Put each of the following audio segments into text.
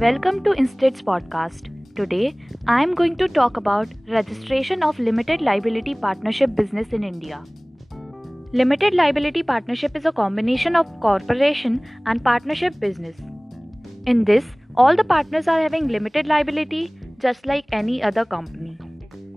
Welcome to Instead's podcast. Today, I am going to talk about registration of limited liability partnership business in India. Limited liability partnership is a combination of corporation and partnership business. In this, all the partners are having limited liability just like any other company.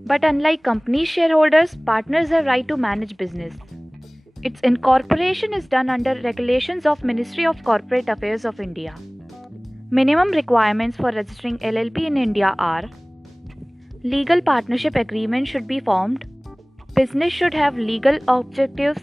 But unlike company shareholders, partners have right to manage business. Its incorporation is done under regulations of Ministry of Corporate Affairs of India. Minimum requirements for registering LLP in India are legal partnership agreement should be formed, business should have legal objectives,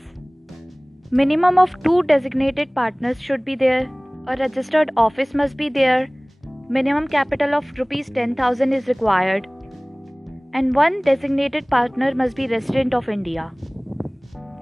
minimum of two designated partners should be there, a registered office must be there, minimum capital of rupees 10000 is required, and one designated partner must be resident of India.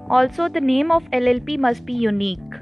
Also, the name of LLP must be unique.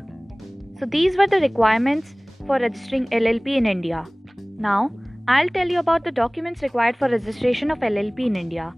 So, these were the requirements for registering LLP in India. Now, I'll tell you about the documents required for registration of LLP in India.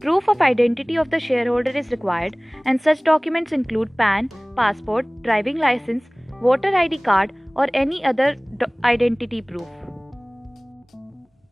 Proof of identity of the shareholder is required, and such documents include PAN, passport, driving license, voter ID card, or any other do- identity proof.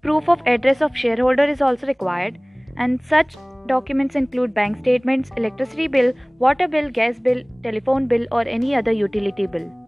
Proof of address of shareholder is also required, and such Documents include bank statements, electricity bill, water bill, gas bill, telephone bill, or any other utility bill.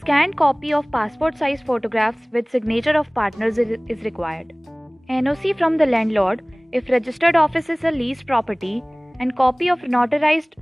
Scanned copy of passport size photographs with signature of partners is required. NOC from the landlord if registered office is a leased property and copy of notarized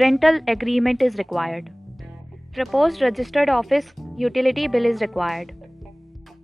rental agreement is required. Proposed registered office utility bill is required.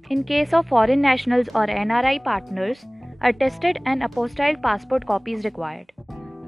In case of foreign nationals or NRI partners, attested and apostilled passport copy is required.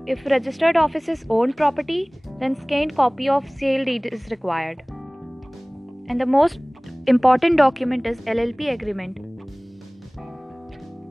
If registered office is owned property, then scanned copy of sale deed is required. And the most important document is LLP agreement.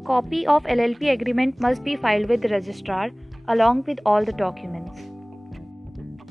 Copy of LLP agreement must be filed with the registrar along with all the documents.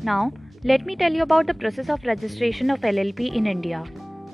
Now, let me tell you about the process of registration of LLP in India.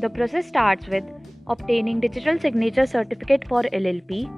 The process starts with obtaining digital signature certificate for LLP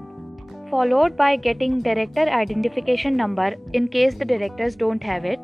followed by getting director identification number in case the directors don't have it,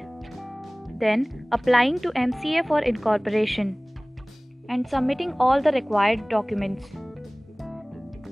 then applying to MCA for incorporation and submitting all the required documents.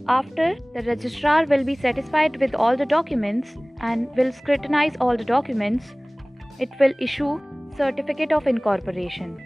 After, the registrar will be satisfied with all the documents and will scrutinize all the documents. It will issue certificate of incorporation.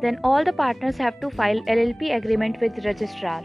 Then all the partners have to file LLP agreement with registrar.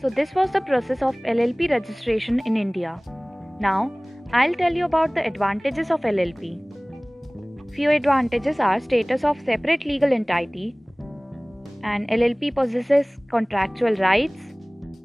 So, this was the process of LLP registration in India. Now, I'll tell you about the advantages of LLP. Few advantages are status of separate legal entity, and LLP possesses contractual rights.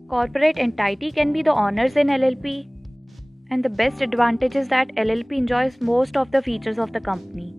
Corporate entity can be the owners in LLP, and the best advantage is that LLP enjoys most of the features of the company.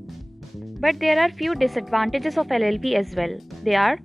But there are few disadvantages of LLP as well. They are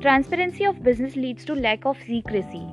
Transparency of business leads to lack of secrecy.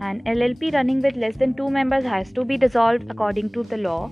An LLP running with less than two members has to be dissolved according to the law.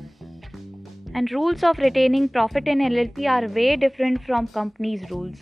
And rules of retaining profit in LLP are way different from companies' rules.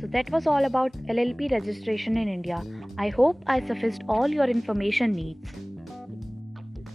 So that was all about LLP registration in India. I hope I sufficed all your information needs.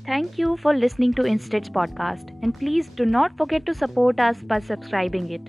Thank you for listening to Instead's podcast and please do not forget to support us by subscribing it.